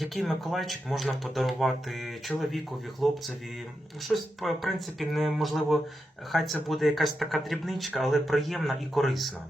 Який Миколайчик можна подарувати чоловікові, хлопцеві? Щось, в принципі, неможливо, хай це буде якась така дрібничка, але приємна і корисна.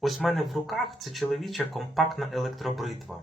Ось в мене в руках це чоловіча компактна електробритва.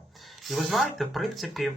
І ви знаєте, в принципі,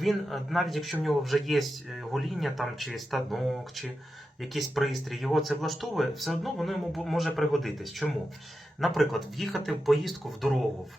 він, навіть якщо в нього вже є е, гоління там, чи станок, чи якийсь пристрій, його це влаштовує, все одно воно йому може пригодитись. Чому? Наприклад, в'їхати в поїздку в дорогу, в,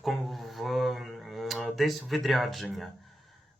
десь відрядження.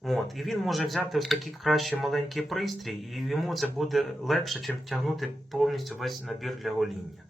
От, і він може взяти ось такий краще маленький пристрій, і йому це буде легше, чим тягнути повністю весь набір для гоління.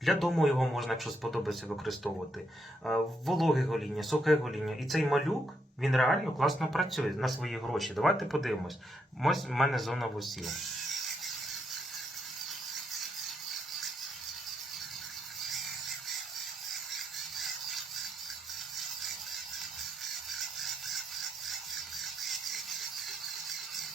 Для дому його можна, якщо сподобається, використовувати. Е, Вологе гоління, сухе гоління. І цей малюк він реально класно працює на свої гроші. Давайте подивимось. Ось в мене зона вусів.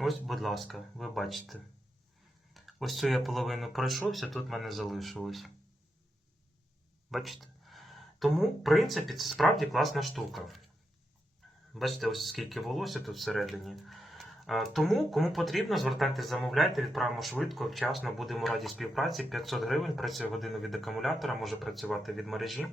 Ось, будь ласка, ви бачите. Ось цю я половину пройшовся, тут в мене залишилось. Бачите? Тому, в принципі, це справді класна штука. Бачите, ось скільки волосся тут всередині. Тому, кому потрібно, звертайтеся, замовляйте, відправимо швидко, вчасно, будемо раді співпраці. 500 гривень працює годину від акумулятора, може працювати від мережі.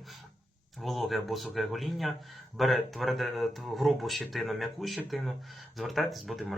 Вологе або сухе гоління, бере тверде, е, грубу щитину, м'яку щитину. Звертайтесь, будемо раді.